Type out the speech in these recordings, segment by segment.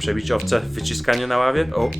przebić owce, wyciskanie na ławie. O,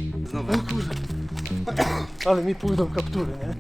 Ale mi pójdą kaptury, nie?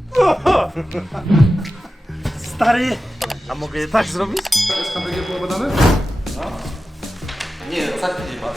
Stary! A mogę tak zrobić? SKBG było badane?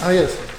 A jest.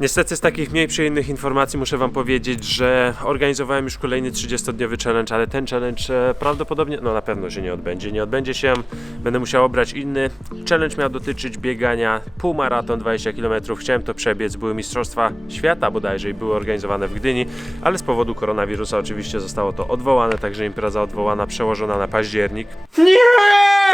Niestety z takich mniej przyjemnych informacji muszę wam powiedzieć, że organizowałem już kolejny 30-dniowy challenge, ale ten challenge e, prawdopodobnie, no na pewno się nie odbędzie. Nie odbędzie się, będę musiał obrać inny. Challenge miał dotyczyć biegania półmaraton 20 km. Chciałem to przebiec, były Mistrzostwa Świata bodajże i były organizowane w Gdyni, ale z powodu koronawirusa oczywiście zostało to odwołane, także impreza odwołana, przełożona na październik. Nie!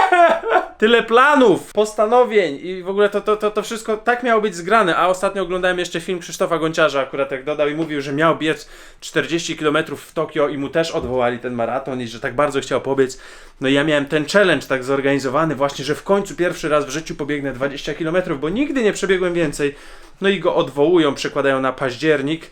Tyle planów, postanowień i w ogóle to, to, to, to wszystko tak miało być zgrane, a ostatnio oglądałem jeszcze film Krzysztofa Gonciarza, akurat jak dodał i mówił, że miał biec 40 km w Tokio i mu też odwołali ten maraton i że tak bardzo chciał pobiec. No i ja miałem ten challenge tak zorganizowany właśnie, że w końcu pierwszy raz w życiu pobiegnę 20 km, bo nigdy nie przebiegłem więcej. No i go odwołują, przekładają na październik.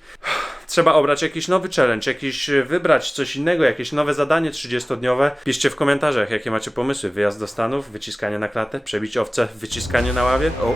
Trzeba obrać jakiś nowy challenge, jakiś e, wybrać coś innego, jakieś nowe zadanie 30-dniowe. Piszcie w komentarzach, jakie macie pomysły. Wyjazd do Stanów, wyciskanie na klatę, przebić owce, wyciskanie na ławie. O,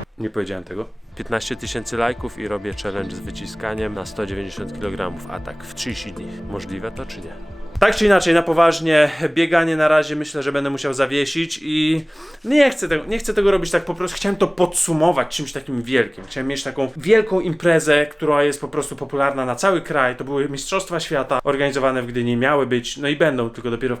nie powiedziałem tego. 15 tysięcy lajków i robię challenge z wyciskaniem na 190 kg, a tak w 30 dni. Możliwe to czy nie? Tak czy inaczej, na poważnie, bieganie na razie myślę, że będę musiał zawiesić i nie chcę, tego, nie chcę tego robić tak po prostu. Chciałem to podsumować czymś takim wielkim. Chciałem mieć taką wielką imprezę, która jest po prostu popularna na cały kraj. To były Mistrzostwa Świata organizowane w Gdyni, miały być, no i będą, tylko dopiero w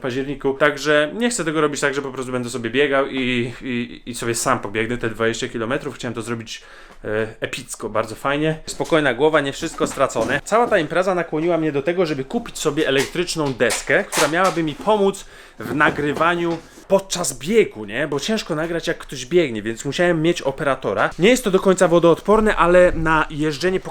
październiku. Także nie chcę tego robić tak, że po prostu będę sobie biegał i, i, i sobie sam pobiegnę te 20 km. Chciałem to zrobić e, epicko, bardzo fajnie. Spokojna głowa, nie wszystko stracone. Cała ta impreza nakłoniła mnie do tego, żeby kupić sobie elektryczną deskę, która miałaby mi pomóc w nagrywaniu podczas biegu, nie? Bo ciężko nagrać jak ktoś biegnie, więc musiałem mieć operatora. Nie jest to do końca wodoodporne, ale na jeżdżenie po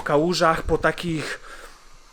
kałużach, po takich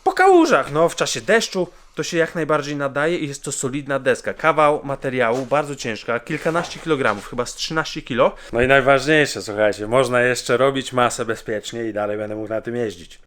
po kałużach, no w czasie deszczu to się jak najbardziej nadaje i jest to solidna deska. Kawał materiału, bardzo ciężka, kilkanaście kilogramów, chyba z 13 kilo. No i najważniejsze, słuchajcie, można jeszcze robić masę bezpiecznie i dalej będę mógł na tym jeździć.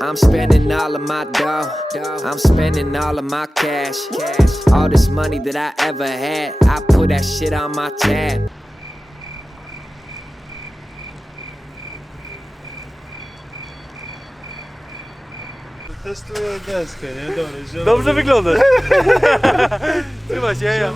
I'm spending all of my dough. I'm spending all of my cash. All this money that I ever had, I put that shit on my tab. Testuję deskę, nie? Dobra, zielony. Dobrze wygląda. Chyba się ja.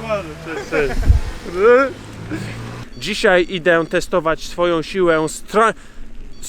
Dzisiaj idę testować swoją siłę stra-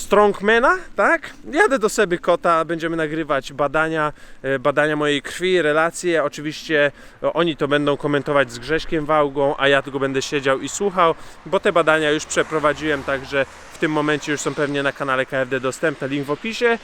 strongmana, tak? Jadę do Seby Kota, będziemy nagrywać badania, e, badania mojej krwi, relacje. Oczywiście e, oni to będą komentować z Grześkiem Wałgą, a ja tylko będę siedział i słuchał, bo te badania już przeprowadziłem, także w tym momencie już są pewnie na kanale KFD dostępne, link w opisie.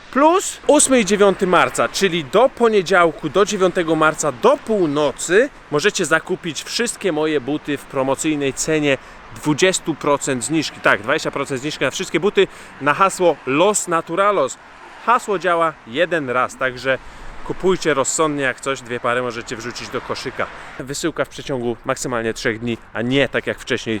Plus 8 i 9 marca, czyli do poniedziałku, do 9 marca, do północy możecie zakupić wszystkie moje buty w promocyjnej cenie 20% zniżki. Tak, 20% zniżki na wszystkie buty na hasło Los Naturalos. Hasło działa jeden raz, także kupujcie rozsądnie jak coś, dwie pary możecie wrzucić do koszyka. Wysyłka w przeciągu maksymalnie 3 dni, a nie tak jak wcześniej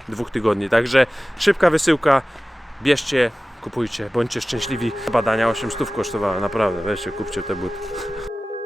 dwóch tygodni. Także szybka wysyłka, bierzcie, kupujcie, bądźcie szczęśliwi. Badania 8 stów kosztowały, naprawdę, weźcie, kupcie te buty.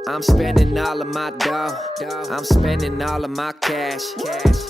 I'm spending all of my dough. I'm spending all of my cash.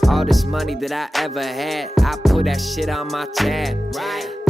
All this money that I ever had, I put that shit on my tab.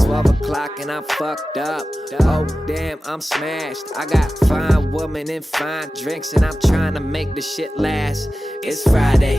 12 o'clock and I'm fucked up. Oh damn, I'm smashed. I got fine woman and fine drinks, and I'm trying to make the shit last. It's Friday.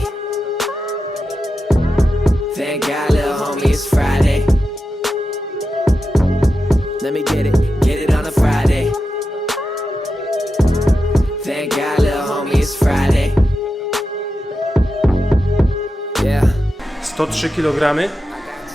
Thank God, little homie, it's Friday. Let me get it, 103 kg,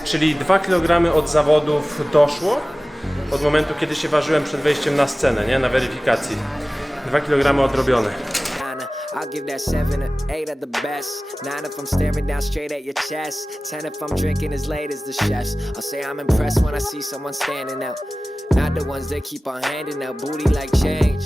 czyli 2 kg od zawodów doszło od momentu, kiedy się ważyłem przed wejściem na scenę, nie? Na weryfikacji. 2 kg odrobione. I'll give that seven or eight at the best. Nine if I'm staring down straight at your chest. Ten if I'm drinking as late as the chefs. I'll say I'm impressed when I see someone standing out. Not the ones that keep on handing out booty like change.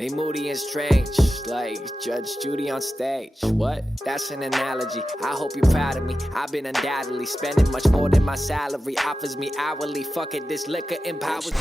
They moody and strange, like Judge Judy on stage. What? That's an analogy. I hope you're proud of me. I've been undoubtedly spending much more than my salary offers me hourly. Fuck it, this liquor empowers.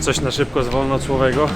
Coś na szybko z wolnocłowego.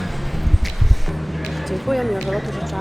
Dziękuję, miłego lotu życzę.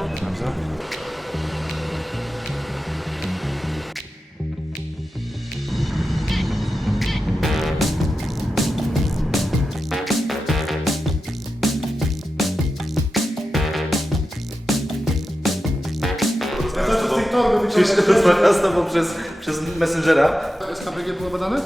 Tak, rozmawiałem z Znaczy, z tobą. tej torby Przecież wyciągnąłeś- z tobą przez, przez Messengera. SKBG było badane?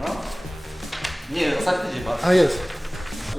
No. Nie, ostatni dzień. A jest.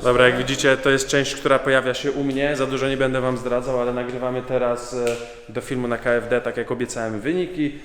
Dobra, jak widzicie, to jest część, która pojawia się u mnie. Za dużo nie będę Wam zdradzał, ale nagrywamy teraz e, do filmu na KFD, tak jak obiecałem, wyniki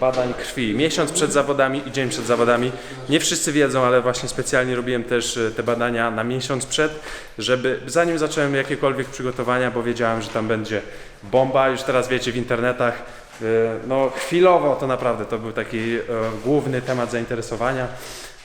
badań krwi. Miesiąc przed zawodami i dzień przed zawodami. Nie wszyscy wiedzą, ale właśnie specjalnie robiłem też e, te badania na miesiąc przed, żeby zanim zacząłem jakiekolwiek przygotowania, bo wiedziałem, że tam będzie bomba. Już teraz wiecie w internetach. e, No, chwilowo to naprawdę to był taki główny temat zainteresowania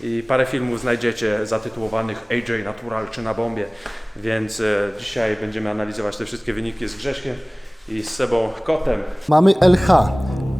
i parę filmów znajdziecie zatytułowanych AJ Natural czy na bombie, więc e, dzisiaj będziemy analizować te wszystkie wyniki z Grześkiem i z Sebą Kotem. Mamy LH.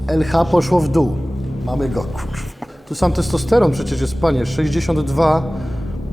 LH poszło w dół. Mamy go, kurwa. Tu sam testosteron przecież jest, panie. 62,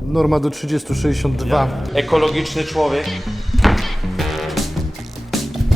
norma do 30, 62. Ekologiczny człowiek.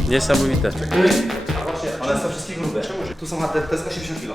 Niesamowite. One są wszystkie grube. Tu są HT, to jest 80 kg.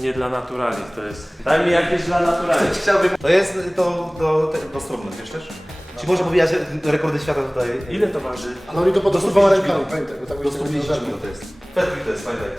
Nie dla naturali to jest. Daj mi jakieś dla naturali. Chciałbym. To jest do, do, do strumny, wiesz też? Czy można pobijać rekordy świata tutaj? Ile to waży? Ale oni to Do 150 rękami, pamiętaj, bo tak Do 150 kg to jest. Fetrik to jest, pamiętaj.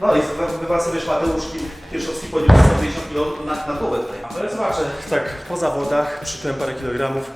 No i wywal sobie szmateuszki, pierwszowski podniósł 150 kg na, na głowę tutaj. Ale zobaczę, tak po zawodach przytyłem parę kilogramów.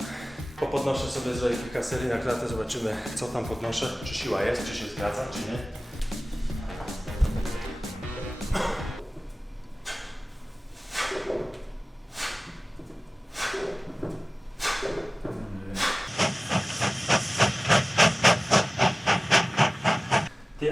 Popodnoszę sobie z kilka serii na klatę, zobaczymy co tam podnoszę, czy siła jest, czy się zgadza, czy nie.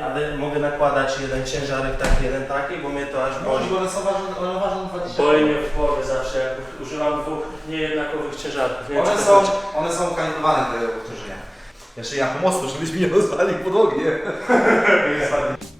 Ale mogę nakładać jeden ciężarek taki, jeden taki, bo mnie to aż boli. Bo one są ważne, one ważą 20 Boli mnie w głowie zawsze, jak używam dwóch niejednakowych ciężarów. Nie wiem, One czy są, one są kalibrowane te obciążenia. Jeszcze ja pomocno, żebyśmy nie rozwali podłogi, nie?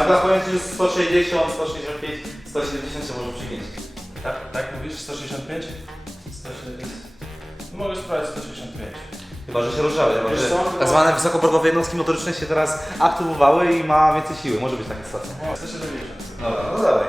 A teraz powiem Ci, że 160, 165, 170 się może przygiąć. Tak, tak mówisz? 165? 170. Mogę sprawdzić 165. Chyba, że się rozgrzały, chyba, Wiesz że co? tak zwane wysokoprogowe jednostki motoryczne się teraz aktywowały i ma więcej siły. Może być taka sytuacja. O, 170. Dobra, no dawaj.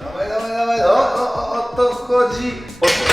Dawaj, dawaj, dawaj. O, o, o, o to chodzi. Poszło.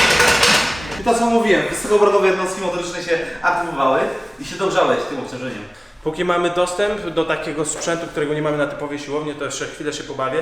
I to co mówiłem, wysokoobrotowe jednostki motoryczne się aktywowały i się dogrzałeś tym obciążeniem. Póki mamy dostęp do takiego sprzętu, którego nie mamy na typowej siłowni, to jeszcze chwilę się pobawię.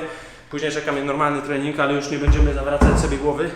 Później czeka mnie normalny trening, ale już nie będziemy zawracać sobie głowy.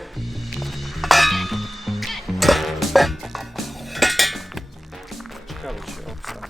Ciekawe się obsta.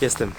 Jestem.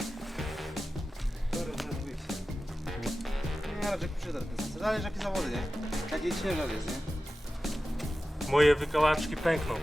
Nie, raczej przyda Zależy jakie zawody, nie? Jaki ciężar jest, nie? Moje wykałaczki pękną.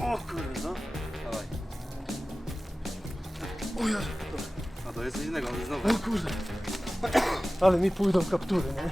O kurde, no. Dawaj. A to jest coś innego, znowu. O kurde. Ale mi pójdą kaptury, nie?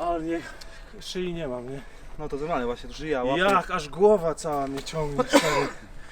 Ale nie, szyi nie mam, nie? No to normalnie właśnie, to żyje, a łapy Jak aż głowa cała mnie ciągnie. stary.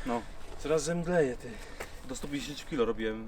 No. Coraz zemdleję ty. do 150 kg robiłem yy,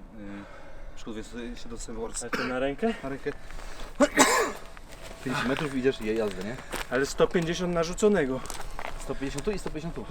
przygotowuję się do Seymoursa. A to na rękę? Na rękę. 50 metrów idziesz i jazdę, nie? Ale 150 narzuconego. 150 tu i 150 tu.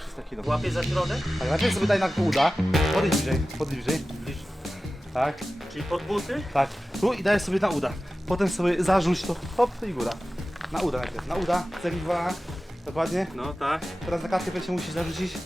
300 kg. Łapie za środek? Tak, najpierw sobie daj na uda. Podejdź bliżej, podejdź bliżej. Tak, Czyli pod buty? tak. Tu i dajesz sobie na uda. Potem sobie zarzuć to, hop i góra. Na uda najpierw, na uda, celi dwa. Dokładnie. No tak. Teraz na kartę będzie musisz zarzucić.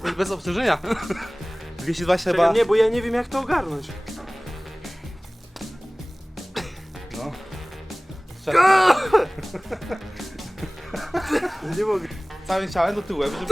To jest bez obciążenia. 220 Czekaj, chyba. nie, bo ja nie wiem jak to ogarnąć. No. Trzeba... Nie mogę. Całym ciałem do tyłu, żeby...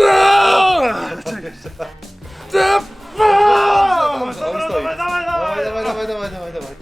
Dawaj, dawaj. dawaj, dawaj, dawaj, dawaj, dawaj.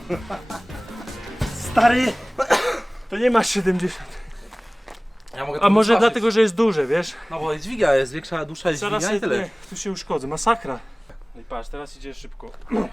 Stary, to nie ma 70. Ja mogę A może dlatego, że jest duże, wiesz? No bo dźwiga jest większa, dłuższa jest Zaraz i tyle. nie, tu się uszkodzę, masakra. No i patrz, teraz idzie szybko. No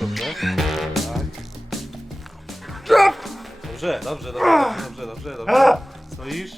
dobrze. Tak. Dobrze, dobrze, dobrze, dobrze, dobrze, dobrze. Stoisz.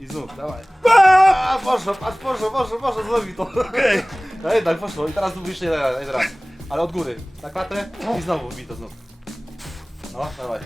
I znów, dawaj. A, poszło, aż poszło, poszło, poszło, zrobi to. Okej. No jednak poszło i teraz tu jeszcze jeden raz. Ale od góry. Na klatę i znowu wbij to znów. No, dawaj.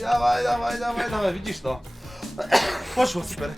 Dawaj, dawaj, dawaj, dawaj, widzisz to. Poszło, super.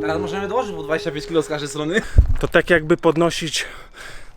Teraz możemy dołożyć po 25 kg z każdej strony. To tak jakby podnosić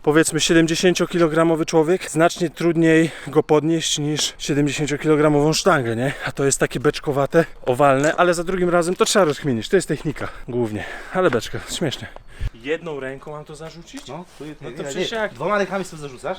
powiedzmy 70-kilogramowy człowiek, znacznie trudniej go podnieść niż 70-kilogramową sztangę, nie? A to jest takie beczkowate, owalne, ale za drugim razem to trzeba rozkminić. To jest technika głównie, ale beczka, śmiesznie. Jedną ręką mam to zarzucić? No, tu, No to przecież jak- Dwoma rękami sobie zarzucasz.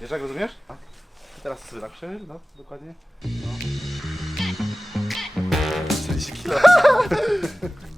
Wiesz jak rozumiesz? Tak. I teraz sobie tak przeżyć, no, dokładnie. No. 40 kilo.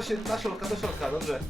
Do, się, do środka, do środka, dobrze.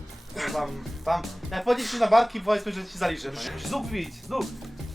Tam, tam. Jak podnieś się na barki, powiedzmy, że ci zaliczę. No? Znów widz, znów.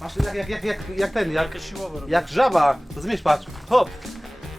Masz jak, jak, jak, jak, jak ten, jak, siłowo robię. jak żaba. To zmierz, patrz. Hop.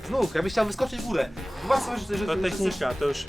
Znów, jakbyś chciał wyskoczyć w górę. Zobacz sobie, że, że, To że technika, to już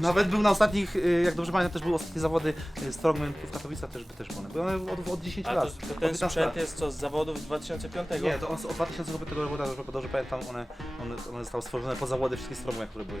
Nawet był na ostatnich, y, jak dobrze pamiętam, też były ostatnie zawody y, Strongman w Katowicach też też one. Były one od, od 10 A lat. to, od ten 15 sprzęt lat. jest co z zawodów z 2005? Nie, to on z- od 2005 roku, dobrze, dobrze pamiętam, one, one, one zostały stworzone po zawody wszystkie Strongman, które były.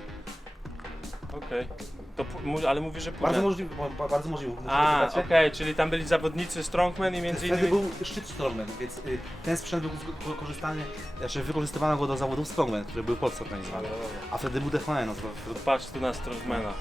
Okej. To pu- mu- Ale mówisz, że Bardzo później. możliwe, ba- ba- bardzo możliwe. A, okej, czyli tam byli zawodnicy Strongman i między Wtedy innymi... był szczyt Strongman, więc y, ten sprzęt był wy- wykorzystany, znaczy wykorzystywano go do zawodów Strongman, które były w Polsce organizowane. A wtedy był DFN, no to, Patrz tu na Strongmana.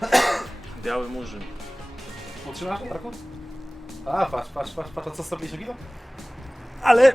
Biały murzyn. utrzymasz to, Darku? A, patrz, patrz, patrz, patrz, a co 150 kilo? Ale...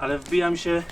Ale wbija mi się...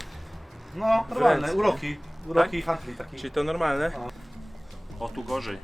No, normalne, uroki, uroki handli taki. Czyli to normalne? O, tu gorzej.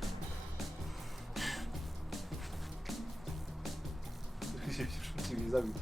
się przeciwnie zabił.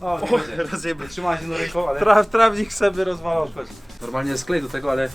O, nie będzie. Rozjebę. Trzymała się na ręką, ale... Tra trawnik sobie rozwalał. Chodź. Normalnie jest klej do tego, ale...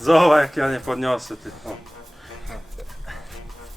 Zobacz jak ja nie podniosę ty.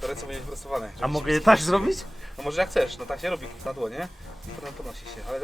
To ręce będzie wyprostowane. A mogę je tak zrobić? No może jak chcesz, no tak się robi na dłonie. I potem podnosi się, ale...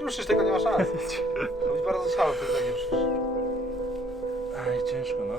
Ruszysz, tego nie ma szans. To być bardzo ciało, to tak nie ruszysz. Aj, ciężko no.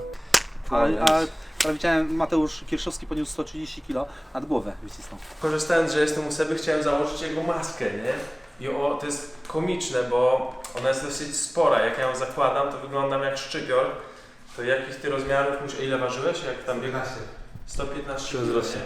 A, a, a widziałem, Mateusz Kierszowski podniósł 130 kg, nad głowę wycisnął. Korzystając, że jestem u Seby, chciałem założyć jego maskę, nie? I o, to jest komiczne, bo ona jest dosyć spora. Jak ja ją zakładam, to wyglądam jak szczypior. To jakich ty rozmiarów musisz... Ile ważyłeś? Jak tam biegłeś? 115 kg, nie?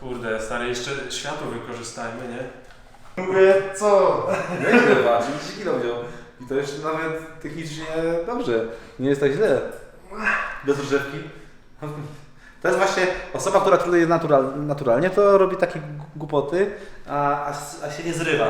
Kurde, stary, jeszcze światło wykorzystajmy, nie? Mówię, co? Nieźle waży, 30 kg wziął. I to jeszcze nawet technicznie dobrze. Nie jest tak źle. Bez rozrzewki. To jest właśnie osoba, która trenuje natural, naturalnie, to robi takie głupoty, a, a, a się nie zrywa.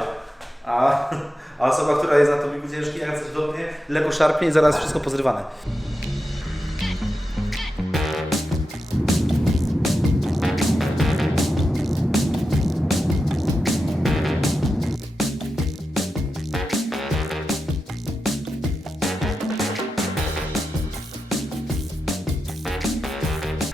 A, a osoba, która jest na to ciężki, jak coś do mnie, lekko szarpnie i zaraz wszystko pozrywane.